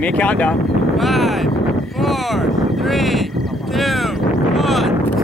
me a countdown. Five, four, three, two, one.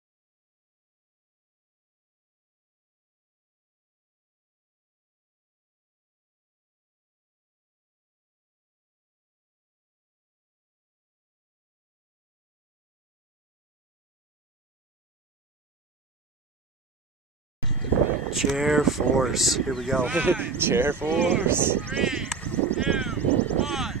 Chair force. Here we go. Chair force. Three, two, one.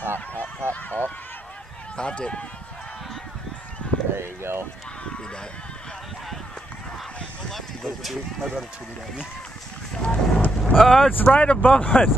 Pop, pop, pop, pop. Popped it. There you go. We got it. Brother tweet- My brother tweeted at me. Uh, it's right above us.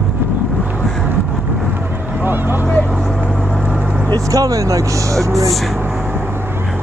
It's coming like straight.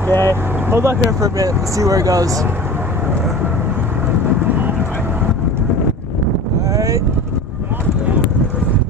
Okay, hold up here for a bit. Let's see where it goes. Alright.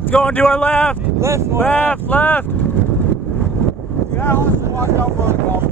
It's going to our left. Left, more. Left, left.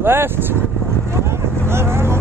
Left.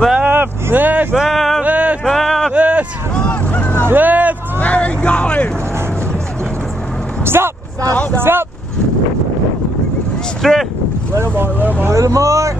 Left. Left. Left. Left. Left. Left. Where are you going? Stop. Stop. Stop. Straight. Little more. Little more. Little more.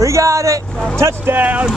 We got it. Touchdown.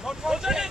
Don't touch it.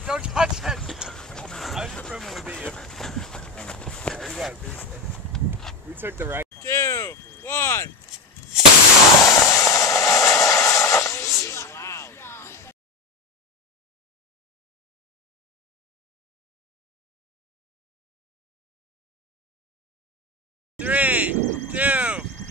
Don't touch it. I was just when we beat you. We got beat. We took the right. Two, one.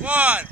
one.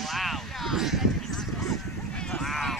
Wow. Wow.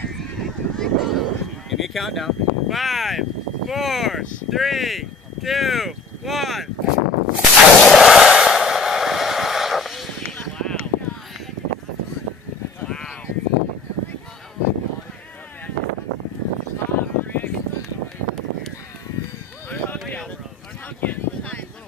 Give me a countdown. Five, four, three, two, one. Unhook it.